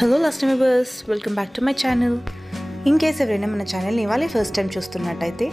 Hello last members welcome back to my channel in case ఎవరైనా మన ఛానల్ని ఇవాళ ఫస్ట్ టైం చూస్తున్నట్టయితే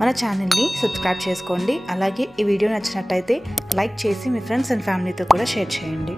మన ఛానల్ని సబ్స్క్రైబ్ చేసుకోండి. అలాగే ఈ వీడియో నచ్చినట్టయితే లైక్ చేసి మీ ఫ్రెండ్స్ అండ్ ఫ్యామిలీతో కూడా షేర్ చేయండి.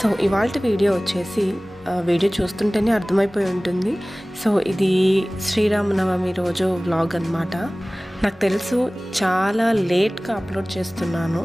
సో ఇవాళ వీడియో వచ్చేసి వీడియో చూస్తుంటేనే అర్థమైపోయి ఉంటుంది. సో ఇది శ్రీరామనవమి రోజు వ్లాగ్ అనమాట నాకు తెలుసు చాలా లేట్గా అప్లోడ్ చేస్తున్నాను.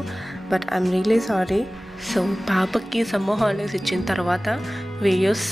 But I'm really sorry so పాపకి సమ్మర్ హాలిడేస్ ఇచ్చిన తర్వాత వీడియోస్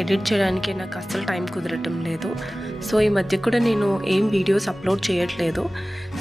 ఎడిట్ uh, చేయడానికి నాకు అస్సలు టైం కుదరటం లేదు. సో ఈ మధ్య కూడా నేను ఏం వీడియోస్ అప్లోడ్ చేయట్లేదు.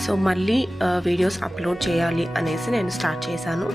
సో మళ్ళీ uh, వీడియోస్ అప్లోడ్ చేయాలి అనేసి నేను స్టార్ట్ చేశాను.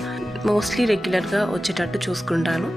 మోస్ట్లీ రెగ్యులర్గా వచ్చేటట్టు చూసుకుంటాను.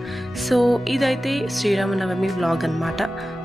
సో ఇదైతే శ్రీరామనవమి వ్లాగ్ అనమాట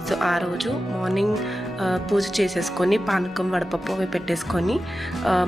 సో ఆ రోజు మార్నింగ్ uh, పూజ చేసేసుకొని పానకం వడపప్పు అవి పెట్టేసుకొని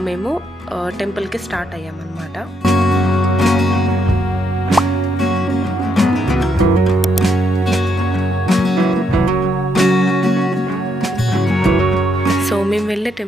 మేము టెంపుల్కి స్టార్ట్ అయ్యామన్నమాట.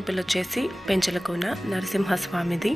టెంపుల్ వచ్చేసి పెంచలకోన నరసింహస్వామిది.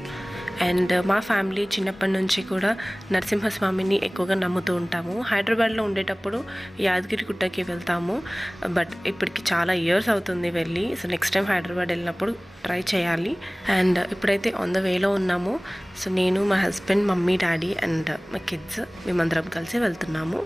అండ్ మా ఫ్యామిలీ చిన్నప్పటి నుంచి కూడా నరసింహస్వామిని ఎక్కువగా నమ్ముతూ ఉంటాము. హైదరాబాద్లో ఉండేటప్పుడు యాదగిరి గుట్టకి వెళ్తాము. బట్ ఇప్పటికి చాలా ఇయర్స్ అవుతుంది వెళ్ళి. సో నెక్స్ట్ టైం హైదరాబాద్ వెళ్ళినప్పుడు ట్రై చేయాలి. అండ్ ఇప్పుడైతే ఆన్ ద వేలో ఉన్నాము. సో నేను మా హస్బెండ్ మమ్మీ డాడీ అండ్ మా కిడ్స్ మేమందరం కలిసి వెళ్తున్నాము.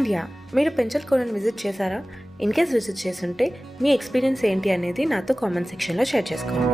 అండ్ యా మీరు పెంచల్ కోనని విజిట్ చేశారా? ఇన్ కేస్ విజిట్ చేస్తుంటే మీ ఎక్స్పీరియన్స్ ఏంటి అనేది నాతో కామెంట్ సెక్షన్లో షేర్ చేసుకోండి.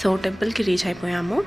సో టెంపుల్కి రీచ్ అయిపోయాము.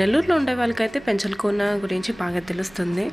నెల్లూరులో ఉండే వాళ్ళకైతే పెంచల్కోన గురించి బాగా తెలుస్తుంది.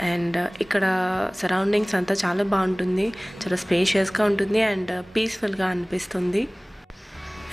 అండ్ uh, ఇక్కడ సరౌండింగ్స్ అంతా చాలా బాగుంటుంది. చాలా స్పేషియస్గా ఉంటుంది అండ్ uh, పీస్ఫుల్గా అనిపిస్తుంది.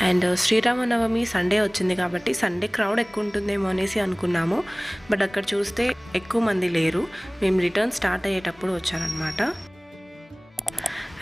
అండ్ uh, శ్రీరామనవమి సండే వచ్చింది కాబట్టి సండే క్రౌడ్ ఎక్కువ ఉంటుందేమో అనేసి అనుకున్నాము. బట్ అక్కడ చూస్తే ఎక్కువ మంది లేరు. మేము రిటర్న్ స్టార్ట్ అయ్యేటప్పుడు వచ్చారనమాట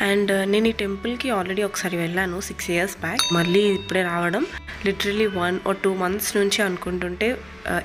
అండ్ నేను ఈ టెంపుల్కి ఆల్రెడీ ఒకసారి వెళ్ళాను సిక్స్ ఇయర్స్ బ్యాక్. మళ్ళీ ఇప్పుడే రావడం. Literally one or two months నుంచి అనుకుంటుంటే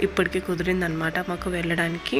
ఇప్పటికీ కుదిరిందనమాట మాకు వెళ్ళడానికి.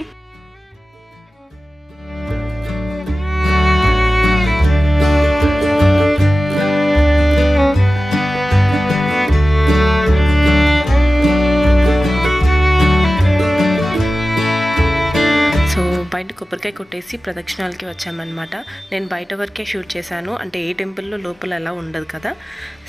కొబ్బరికాయ కొట్టేసి ప్రదక్షిణాలకి వచ్చామన్నమాట. నేను బయట వరకే షూట్ చేశాను. అంటే ఏ టెంపుల్లో లోపల ఎలా ఉండదు కదా.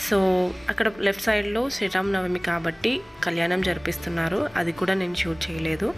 సో అక్కడ లెఫ్ట్ సైడ్లో శ్రీరామనవమి కాబట్టి కళ్యాణం జరిపిస్తున్నారు. అది కూడా నేను షూట్ చేయలేదు.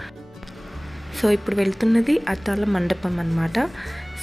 సో ఇప్పుడు వెళ్తున్నది అత్తాల మండపం అనమాట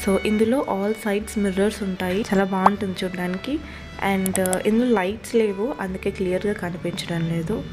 సో ఇందులో ఆల్ సైడ్స్ మిర్రర్స్ ఉంటాయి. చాలా బాగుంటుంది చూడడానికి. అండ్ ఇందులో లైట్స్ లేవు. అందుకే క్లియర్గా కనిపించడం లేదు.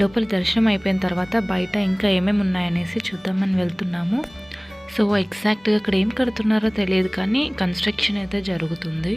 లోపల దర్శనం అయిపోయిన తర్వాత బయట ఇంకా ఏమేమి ఉన్నాయనేసి చూద్దామని వెళ్తున్నాము. సో ఎగ్జాక్ట్గా అక్కడ ఏం కడుతున్నారో తెలియదు కానీ కన్స్ట్రక్షన్ అయితే జరుగుతుంది.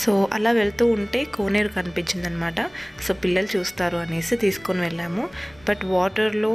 సో అలా వెళ్తూ ఉంటే కోనేరు కనిపించింది అనమాట సో పిల్లలు చూస్తారు అనేసి తీసుకొని వెళ్ళాము. బట్ వాటర్లో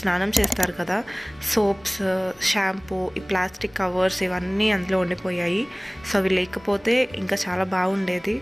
స్నానం చేస్తారు కదా. సోప్స్ షాంపూ ఈ ప్లాస్టిక్ కవర్స్ ఇవన్నీ అందులో ఉండిపోయాయి. సో అవి లేకపోతే ఇంకా చాలా బాగుండేది.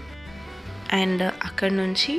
అండ్ అక్కడ నుంచి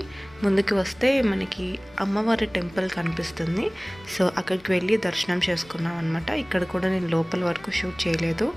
ముందుకు వస్తే మనకి అమ్మవారి టెంపుల్ కనిపిస్తుంది. సో అక్కడికి వెళ్ళి దర్శనం చేసుకున్నాం అనమాట ఇక్కడ కూడా నేను లోపల వరకు షూట్ చేయలేదు.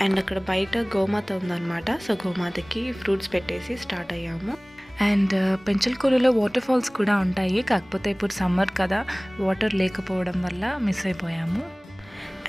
అండ్ అక్కడ బయట గోమాత ఉందన్నమాట. సో గోమాతకి ఫ్రూట్స్ పెట్టేసి స్టార్ట్ అయ్యాము. అండ్ పెంచల్కూరులో వాటర్ ఫాల్స్ కూడా ఉంటాయి. కాకపోతే ఇప్పుడు సమ్మర్ కదా వాటర్ లేకపోవడం వల్ల మిస్ అయిపోయాము.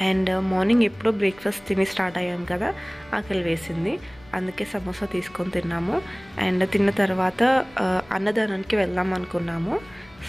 అండ్ మార్నింగ్ ఎప్పుడో బ్రేక్ఫాస్ట్ తిని స్టార్ట్ అయ్యాం కదా ఆకలి వేసింది. అందుకే సమోసా తీసుకొని తిన్నాము. అండ్ తిన్న తర్వాత ఆ, అన్నదానానికి వెళ్దాం అనుకున్నాము.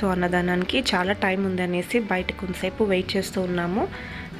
సో అన్నదానానికి చాలా టైం ఉంది అనేసి బయట కొంతసేపు వెయిట్ చేస్తూ ఉన్నాము.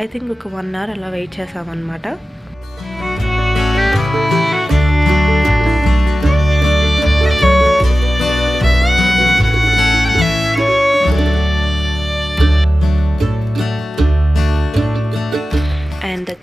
ఐ థింక్ ఒక వన్ అవర్ అలా వెయిట్ చేసామన్నమాట.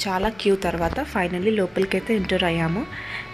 చాలా క్యూ తర్వాత ఫైనల్లీ లోపలికి అయితే ఎంటర్ అయ్యాము.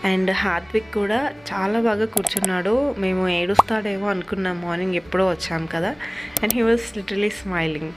అండ్ హార్ద్విక్ కూడా చాలా బాగా కూర్చున్నాడు. మేము ఏడుస్తాడేమో అనుకున్నాం. మార్నింగ్ ఎప్పుడో వచ్చాం కదా. And he was literally smiling.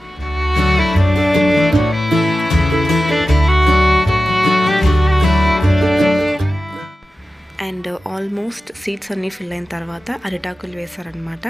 And almost seats అన్నీ ఫిల్ అయిన తర్వాత అరిటాకులు వేశారనమాట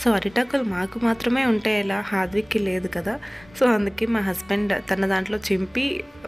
సో అరిటాకులు మాకు మాత్రమే ఉంటాయి ఇలా హార్ద్విక్కి లేదు కదా. సో అందుకే మా హస్బెండ్ తన దాంట్లో చింపి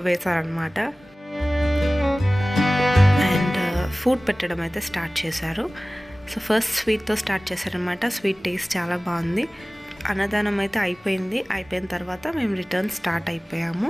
వేశారనమాట అండ్ ఫుడ్ పెట్టడం అయితే స్టార్ట్ చేశారు. సో ఫస్ట్ స్వీట్తో స్టార్ట్ చేశారనమాట స్వీట్ టేస్ట్ చాలా బాగుంది. అన్నదానం అయితే అయిపోయింది. అయిపోయిన తర్వాత మేము రిటర్న్ స్టార్ట్ అయిపోయాము.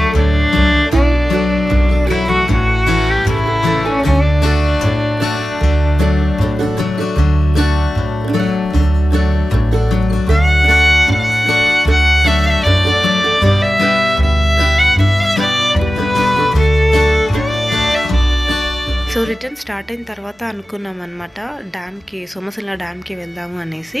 రిటర్న్ స్టార్ట్ అయిన తర్వాత అనుకున్నాం అనమాట డ్యామ్కి సోమశిల డ్యామ్కి వెళ్దాము అనేసి.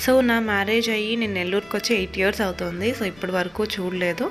సో నా మ్యారేజ్ అయ్యి నేను నెల్లూరుకి వచ్చి ఎయిట్ ఇయర్స్ అవుతుంది. సో ఇప్పటి వరకు చూడలేదు.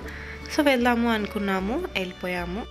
సో వెళ్దాము అనుకున్నాము వెళ్ళిపోయాము.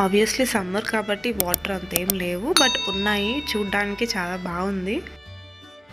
ఆబ్వియస్లీ సమ్మర్ కాబట్టి వాటర్ అంతేం లేవు బట్ ఉన్నాయి. చూడ్డానికి చాలా బాగుంది.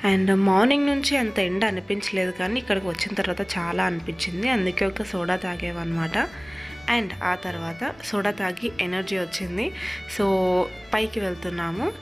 అండ్ మార్నింగ్ నుంచి అంత ఎండ అనిపించలేదు కానీ ఇక్కడికి వచ్చిన తర్వాత చాలా అనిపించింది. అందుకే ఒక సోడా తాగేవన్నమాట. అండ్ ఆ తర్వాత సోడా తాగి ఎనర్జీ వచ్చింది. సో పైకి వెళ్తున్నాము.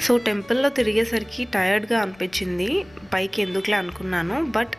సో టెంపుల్లో తిరిగేసరికి టయర్డ్గా అనిపించింది. పైకి ఎందుకులే అనుకున్నాను. బట్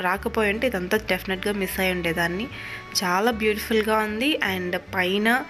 రాకపోయి ఉంటే ఇదంతా డెఫినెట్గా మిస్ అయి ఉండేదాన్ని. చాలా బ్యూటిఫుల్గా ఉంది. అండ్ పైన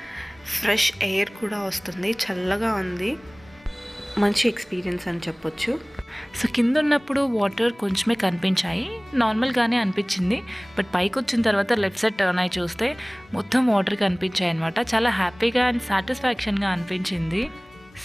ఫ్రెష్ ఎయిర్ కూడా వస్తుంది. చల్లగా ఉంది. మంచి ఎక్స్పీరియన్స్ అని చెప్పొచ్చు. సో కింద ఉన్నప్పుడు వాటర్ కొంచెమే కనిపించాయి. నార్మల్గానే అనిపించింది. బట్ పైకి వచ్చిన తర్వాత లెఫ్ట్ సైడ్ టర్న్ అయి చూస్తే మొత్తం వాటర్ కనిపించాయి అనమాట చాలా హ్యాపీగా అండ్ సాటిస్ఫాక్షన్గా అనిపించింది.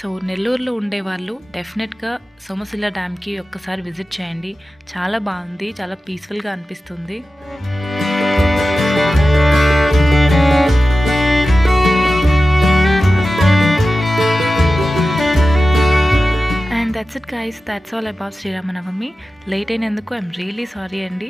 సో నెల్లూరులో ఉండేవాళ్ళు డెఫినెట్గా సోమశిల డ్యామ్కి ఒక్కసారి విజిట్ చేయండి. చాలా బాగుంది. చాలా పీస్ఫుల్గా అనిపిస్తుంది. Guys that's all about Sriramanavami late అయినందుకు ఐఎమ్ రియలీ సారీ అండి.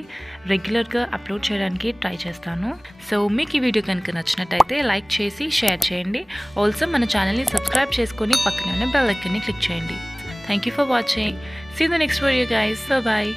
రెగ్యులర్గా అప్లోడ్ చేయడానికి ట్రై చేస్తాను. సో మీకు ఈ వీడియో కనుక నచ్చినట్టయితే లైక్ చేసి షేర్ చేయండి. ఆల్సో మన ఛానల్ని సబ్స్క్రైబ్ చేసుకొని పక్కనే ఉన్న బెల్ ఐకన్ని క్లిక్ చేయండి. Thank you for watching see the next video guys bye